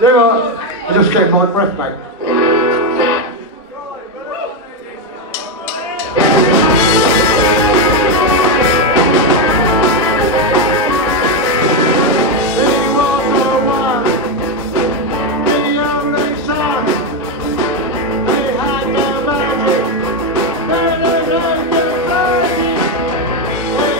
You know what? I just get my breath back.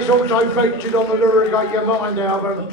Is also featured on the Lurigate Your Mind album.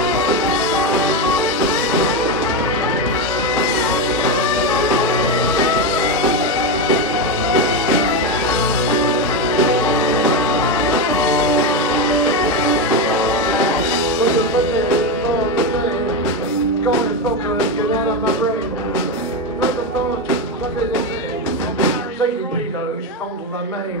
الحوض مرن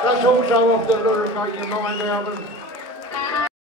That's all show off the little guy, you know, and the others.